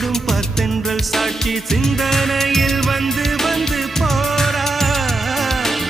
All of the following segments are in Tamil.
காதல் ஆட்சி கூடும் சாட்சி சிந்தனையில் வந்து வந்து போறா.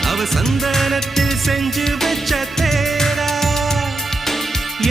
அவ சந்தனத்தில் செஞ்சு வச்ச தேரா.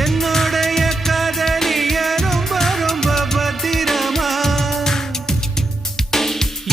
என்னுடைய காதலிய ரொம்ப ரொம்ப பத்திரமா.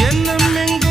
எண்ணம் எங்க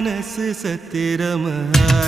மனசு சத்திரமா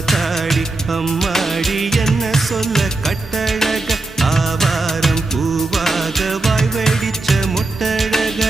தாடி. அம்மாடி என்ன சொல்ல கட்டழக? ஆவாரம் பூவாக வாய் வெடிச்ச முட்டழக.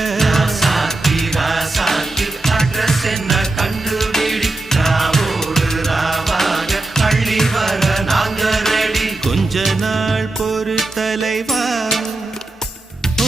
என்ன கண்டுபிடி? ராவோடு ராவாக அள்ளி வர நாங்க ரெடி கொஞ்ச நாள் பொறு தலைவா?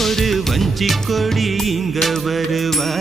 ஒரு வஞ்சி கொடி இங்க வருவா?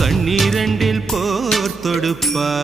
கண்ணீரண்டில் போர் தொடுப்பார்.